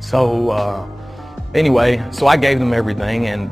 So uh, anyway, so I gave them everything, and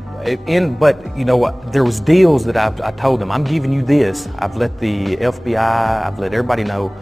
in but you know? There was deals that I've, I told them I'm giving you this. I've let the FBI, I've let everybody know.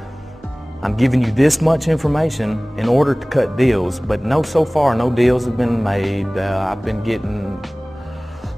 I'm giving you this much information in order to cut deals, but no, so far no deals have been made. Uh, I've been getting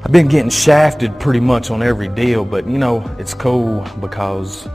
I've been getting shafted pretty much on every deal, but you know, it's cool because,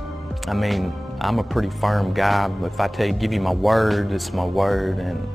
I mean, I'm a pretty firm guy. If I tell you, give you my word, it's my word, and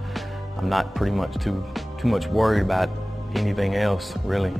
I'm not pretty much too, too much worried about anything else, really.